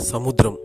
సముద్రం.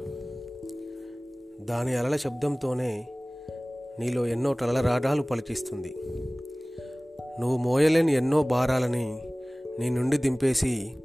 దాని అలల శబ్దంతోనే నీలో ఎన్నో రాడాలు పలికిస్తుంది. నువ్వు మోయలేని ఎన్నో భారాలని నీ నుండి దింపేసి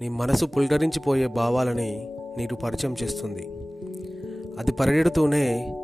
నీ మనసు పులకరించిపోయే భావాలని నీకు పరిచయం చేస్తుంది. అది పరిగెడుతూనే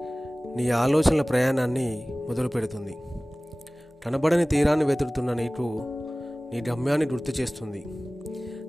నీ ఆలోచనల ప్రయాణాన్ని మొదలు పెడుతుంది. కనబడని తీరాన్ని వెతుకుతున్న నీకు నీ గమ్యాన్ని గుర్తు చేస్తుంది.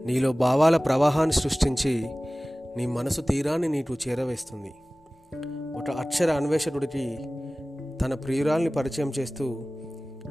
నీలో భావాల ప్రవాహాన్ని సృష్టించి నీ మనసు తీరాన్ని నీకు చేరవేస్తుంది. ఒక అక్షర అన్వేషకుడికి తన ప్రియురాల్ని పరిచయం చేస్తూ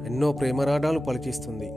ఎన్నో ప్రేమరాడాలు పలికిస్తుంది.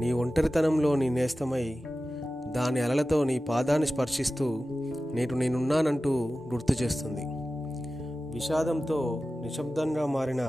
నీ ఒంటరితనంలో నీ నేస్తమై దాని అలలతో నీ పాదాన్ని స్పర్శిస్తూ నేటు నేనున్నానంటూ గుర్తు చేస్తుంది. విషాదంతో నిశ్శబ్దంగా మారిన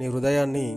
నీ హృదయాన్ని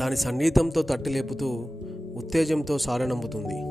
దాని సంగీతంతో తట్టిలేపుతూ ఉత్తేజంతో సారనంబుతుంది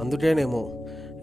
అందుకేనేమో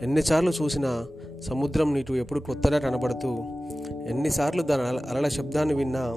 ఎన్నిసార్లు చూసినా సముద్రం నీటు ఎప్పుడు కొత్తగా కనబడుతూ ఎన్నిసార్లు దాని అల- అలల శబ్దాన్ని విన్నా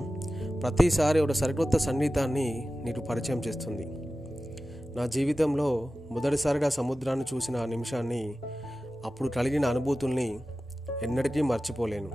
ప్రతిసారి ఒక సరికొత్త సంగీతాన్ని నీకు పరిచయం చేస్తుంది. నా జీవితంలో మొదటిసారిగా సముద్రాన్ని చూసిన నిమిషాన్ని అప్పుడు కలిగిన అనుభూతుల్ని ఎన్నటికీ మర్చిపోలేను.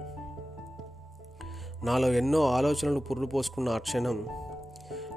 నాలో ఎన్నో ఆలోచనలు పుర్రుపోసుకున్న ఆ క్షణం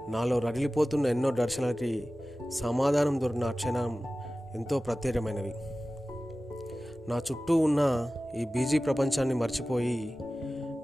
నాలో రగిలిపోతున్న ఎన్నో దర్శనాలకి సమాధానం దొరికిన ఆ క్షణం ఎంతో ప్రత్యేకమైనవి. నా చుట్టూ ఉన్న ఈ బీజీ ప్రపంచాన్ని మర్చిపోయి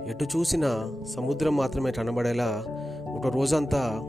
ఎటు చూసినా సముద్రం మాత్రమే కనబడేలా ఒక రోజంతా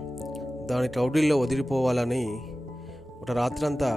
దాని కౌడిల్లో వదిలిపోవాలని ఒక రాత్రంతా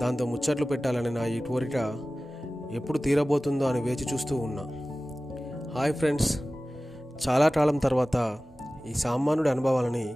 దాంతో ముచ్చట్లు పెట్టాలని నా ఈ కోరిక ఎప్పుడు తీరబోతుందో అని వేచి చూస్తూ ఉన్నా. హాయ్ ఫ్రెండ్స్ చాలా కాలం తర్వాత ఈ సామాన్యుడి అనుభవాలని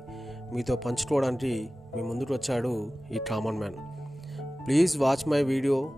మీతో పంచుకోవడానికి మీ ముందుకు వచ్చాడు ఈ common man. Please watch my video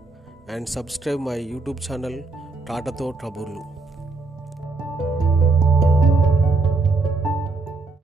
and subscribe my YouTube channel టాటాతో ట్రబుర్లు